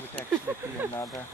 would actually be another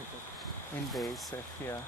invasive here.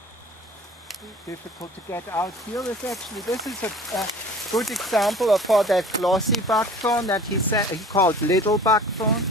Difficult to get out. Here is actually, this is a, a good example of for that glossy buckthorn that he said he called little buckthorn.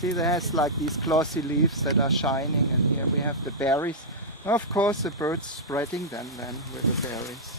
See, it has like these glossy leaves that are shining, and here we have the berries. Of course, the birds spreading them then with the berries.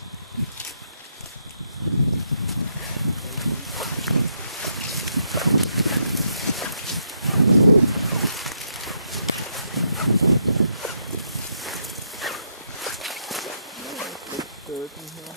Dirt in here.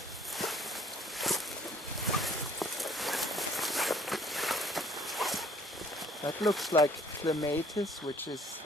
That looks like clematis, which is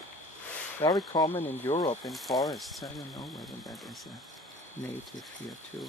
very common in Europe in forests. I don't know whether that is a native here too.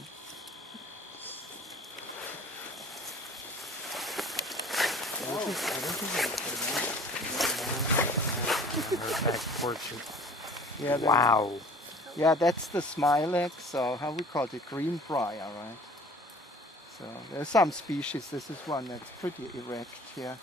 Yeah, the- Wow. Yeah, that's the smilax, or how we call it, greenbrier, right? So there's some species. This is one that's pretty erect here.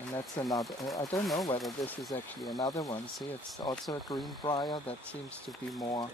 And that's another, uh, I don't know whether this is actually another one. See, it's also a greenbrier that seems to be more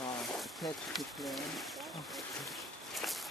uh, attached to plants.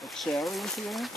A cherry here.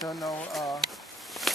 Don't know uh,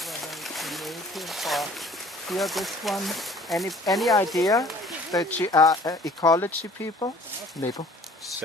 whether it's a native or here this one. Any any idea? The ge- uh, uh, ecology people? Maple.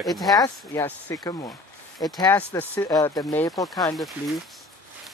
It has yes, sycamore. It has the uh, the maple kind of leaves,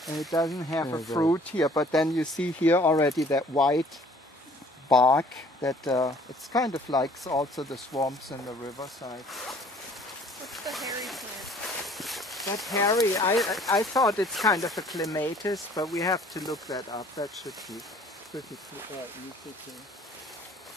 and it doesn't have Yeah, a the- fruit here. But then you see here already that white bark. That uh, it's kind of like also the swamps and the riverside. What's the hairy plant? That hairy, I I I thought it's kind of a clematis, but we have to look that up. That should be pretty cl- uh, easy to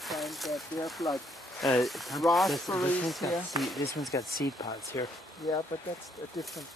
find that. We have like Uh, Raspberries, This, this, one's yeah. got seed, this one's got seed pods here. Yeah, but that's a different.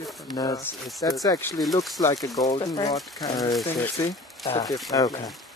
Different No, it's- it's that's the- actually looks like a golden goldenrod kind Or of is thing. it- See, Ah, okay. plant.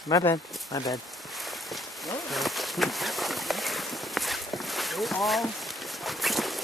My bad. My bad. They all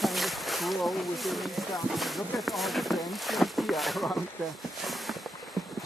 kind of grow within some. Look at all the gentians here around the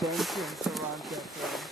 gentians around that plant.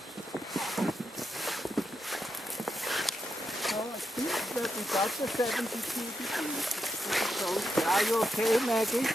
So I think that we got the 72 degrees. Are you okay, Maggie?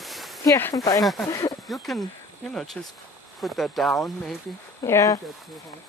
Yeah, I'm fine. You can, you know, just put that down maybe. yeah. Get too hot.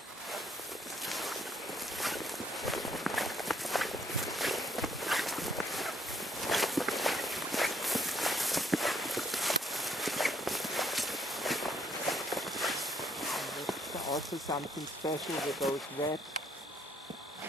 And That's also something special with those red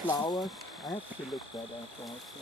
flowers. I have to look that up also.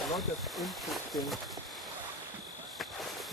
A lot of interesting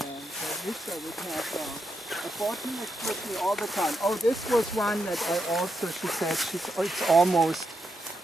and I wish I would have uh, a botanist with me all the time. Oh, this was one that I also, she said, she's, oh, it's almost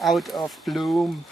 out of bloom.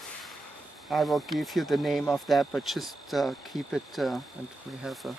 I will give you the name of that, but just uh, keep it, uh, and we have a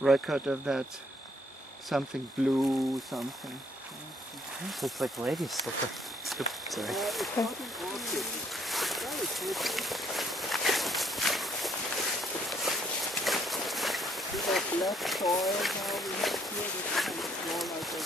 record of that. Something blue, something. Looks like a lady slipper. Sorry. Uh, it's not an orchid. It's very pretty. See that black soil now we have here, that's kind of more like a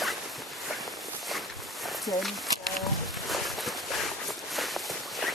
sand soil.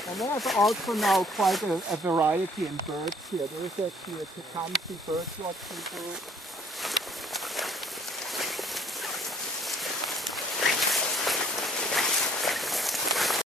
And there's also now quite a, a variety in birds here. There is actually a Tecumseh bird watching group.